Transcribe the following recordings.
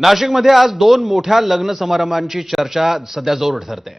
नाशिकमध्ये आज दोन मोठ्या लग्न समारंभांची चर्चा सध्या जोर धरते.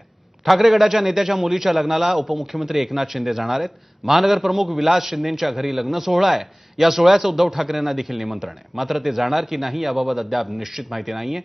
ठाकरे गटाच्या नेत्याच्या मुलीच्या लग्नाला उपमुख्यमंत्री एकनाथ शिंदे जाणार आहेत. महानगर प्रमुख विलास शिंदेच्या घरी लग्न सोहळा आहे. या सोहळ्याचं उद्धव ठाकरेंना देखील निमंत्रण आहे. मात्र ते जाणार की नाही याबाबत अद्याप निश्चित माहिती नाहीये.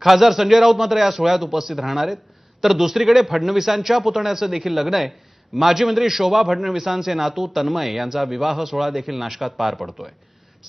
खासदार संजय राऊत मात्र या सोहळ्यात उपस्थित राहणार आहेत. तर दुसरीकडे फडणवीसांच्या पुतण्याचं देखील लग्न आहे. माजी मंत्री शोभा फडणवीसांचे नातू तन्मय यांचा विवाह सोहळा देखील नाशकात पार पडतोय.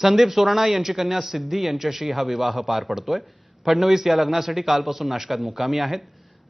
संदीप सोराणा यांची कन्या सिद्धी यांच्याशी हा विवाह पार पडतोय. फडणवीस या लग्नासाठी कालपासून नाशकात मुक्कामी आहेत.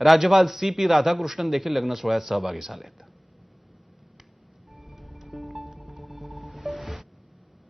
राज्यपाल सी पी राधाकृष्णन देखील लग्न सोहळ्यात सहभागी झालेत.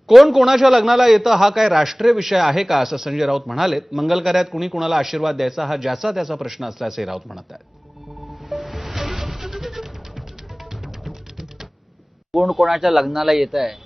कोण कोणाच्या लग्नाला येतं हा काय राष्ट्रीय विषय आहे का असं संजय राऊत म्हणालेत. मंगलकार्यात कुणी कुणाला आशीर्वाद द्यायचा हा ज्याचा त्याचा प्रश्न असल्याचे राऊत म्हणत आहेत. कोण कोणाच्या लग्नाला येत आहे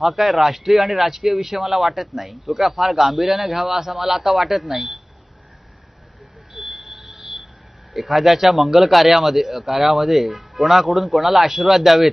हा काय राष्ट्रीय आणि राजकीय विषय मला वाटत नाही. तो काय फार गांभीर्याने घ्यावा असं मला आता वाटत नाही. एखाद्याच्या मंगल कार्यामध्ये कार्यामध्ये कोणाकडून कोणाला आशीर्वाद द्यावेत?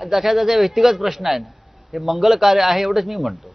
जशा त्याचा व्यक्तिगत प्रश्न आहे ना. हे मंगल कार्य आहे एवढंच मी म्हणतो.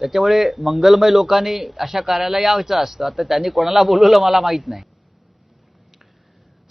त्याच्यामुळे मंगलमय लोकांनी अशा कार्याला यायचं असतं. आता त्यांनी कोणाला बोलवलं मला माहीत नाही.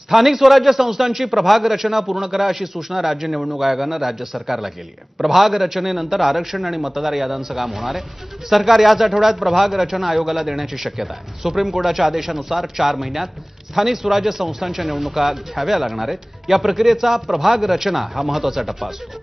स्थानिक स्वराज्य संस्थांची प्रभाग रचना पूर्ण करा अशी सूचना राज्य निवडणूक आयोगानं राज्य सरकारला केली आहे. प्रभाग रचनेनंतर आरक्षण आणि मतदार याद्यांचं काम होणार आहे. सरकार याच आठवड्यात प्रभाग रचना आयोगाला देण्याची शक्यता आहे. सुप्रीम कोर्टाच्या आदेशानुसार चार महिन्यात स्थानिक स्वराज्य संस्थांच्या निवडणुका घ्याव्या लागणार आहेत. या प्रक्रियेचा प्रभाग रचना हा महत्त्वाचा टप्पा असतो.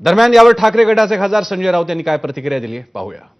दरम्यान यावर ठाकरे गटाचे खासदार संजय राऊत यांनी काय प्रतिक्रिया दिली आहे? पाहूया.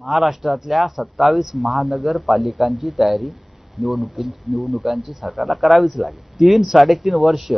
महाराष्ट्रातल्या सत्तावीस महानगरपालिकांची तयारी निवडणुकी निवडणुकांची सरकारला करावीच लागेल. तीन साडेतीन वर्ष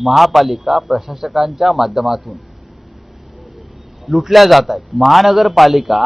महापालिका प्रशासकांच्या माध्यमातून लुटल्या जात आहेत. महानगरपालिका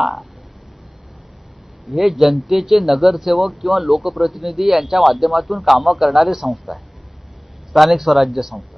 हे जनतेचे नगरसेवक किंवा लोकप्रतिनिधी यांच्या माध्यमातून कामं करणारी संस्था आहे स्थानिक स्वराज्य संस्था.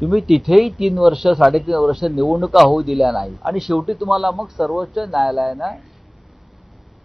तुम्ही तिथेही तीन वर्ष साडेतीन वर्ष निवडणुका होऊ दिल्या नाही. आणि शेवटी तुम्हाला मग सर्वोच्च न्यायालयानं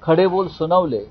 खडे बोल सुनावले.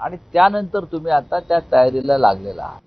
आणि त्यानंतर तुम्ही आता त्या तयारीला लागलेला आहात.